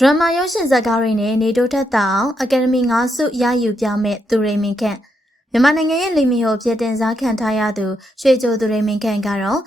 ဒရမာရုပ်ရှင်ဇာတ်ကားတွေနဲ့နေတိုထက်တာအောင်အကယ်ဒမီ၅ဆုရယူပြမဲ့သူရိမင်ခန့်မြန်မာနိုင်ငံရဲ့လီမီဟိုဖြစ်တင်စားခံထားရသူရွှေချိုသူရိမင်ခန့်ကတော့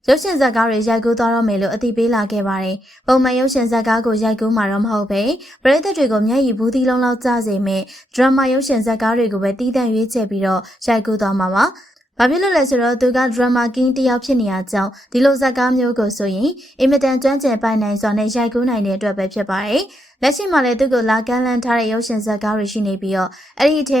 ရုပ်ရှင်ဇာတ်ကားတွေရိုက်ကူးသွားတော့မယ်လို့အသိပေးလာခဲ့ပါတယ်။ပုံမှန်ရုပ်ရှင်ဇာတ်ကားကိုရိုက်ကူးမှာတော့မဟုတ်ပဲပရိသတ်တွေကိုမျက်ရည်ဘူးသီးလုံးလောက်ကျစေမဲ့ဒရမာရုပ်ရှင်ဇာတ်ကားတွေကိုပဲတီးတန့်ရွေးချယ်ပြီးတော့ရိုက်ကူးသွားမှာပါ။ ဘာဖြစ်လို့လဲဆိုတော့သူကဒရမာကင်းတယောက်ဖြစ်နေရကြောင်းဒီလိုဇာတ်ကားမျိုးကိုဆိုရင်အင်မတန်ကျွမ်းကျင်ပိုင်နိုင်စွာနဲ့ရိုက်ကူးနိုင်တဲ့အတွက်ပဲဖြစ်ပါတယ်။လက်ရှိမှာလည်းသူ့ကိုလာကမ်းလှမ်းထားတဲ့ရုပ်ရှင်ဇာတ်ကားတွေရှိနေပြီးတော့အဲ့ဒီအထဲ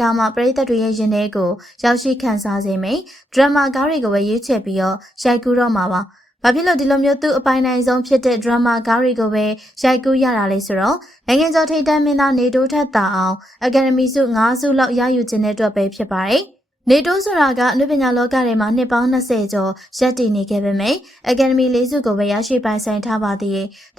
ကမှပရိသတ်တွေရဲ့ရင်ထဲကိုရောက်ရှိခံစားစေမယ်။ဒရမာကားတွေကိုပဲရွေးချယ်ပြီးတော့ရိုက်ကူးတော့မှာပါ။ဘာဖြစ်လို့ဒီလိုမျိုးသူ့အပိုင်နိုင်ဆုံးဖြစ်တဲ့ဒရမာကားတွေကိုပဲရိုက်ကူးရတာလဲဆိုတော့နိုင်ငံကျော်ထိပ်တန်းမင်းသားနေတိုးထက်တာအောင်အကယ်ဒမီဆု၅ဆုလောက်ရယူခြင်းတဲ့အတွက်ပဲဖြစ်ပါတယ်။ နေတိုးဆိုတာကအနုပညာလောကထဲမှာနှစ်ပေါင်း20ကျော်ရပ်တည်နေခဲ့ပေမယ့်အကယ်ဒမီလေးစုကိုပဲရရှိပိုင်ဆိုင်ထားပါသေးတယ်။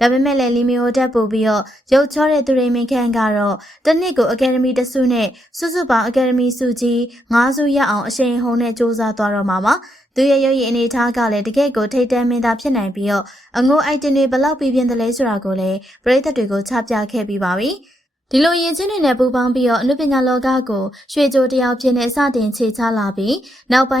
ဒါပေမဲ့လည်းလီမီဟိုတက်ပို့ပြီးတော့ရုပ်ချောတဲ့သူရိမင်ခန့်ကတော့တစ်နှစ်ကိုအကယ်ဒမီတစ်စုနဲ့စုစုပေါင်းအကယ်ဒမီစုကြီး9စုရအောင်အရှိန်ဟုန်နဲ့စ조사သွားတော့မှာပါ။သူရဲ့ရုပ်ရည်အနေထားကလည်းတကယ့်ကိုထိတ်တန့်မင်းသားဖြစ်နိုင်ပြီးတော့အငိုးအိုက်တင်တွေဘလောက်ပြပြင်းတယ်လဲဆိုတာကိုလည်းပရိသတ်တွေကိုချပြခဲ့ပြီးပါပြီ။ ဒီလိုရင်ချင်းတွေနဲ့ပူပေါင်းပြီးတော့အနုပညာလောကကိုရွှေကြိုတယောက်ဖြစ်နေစတင်ခြေချလာပြီးနောက်ပို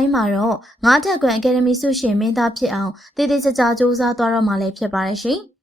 င်းမှာတော့ငါးထက်ကွန်အကယ်ဒမီဆုရှင်မင်းသားဖြစ်အောင်တည်တည်ကြကြစူးစမ်းသွားတော့မှလည်းဖြစ်ပါတယ်ရှင်။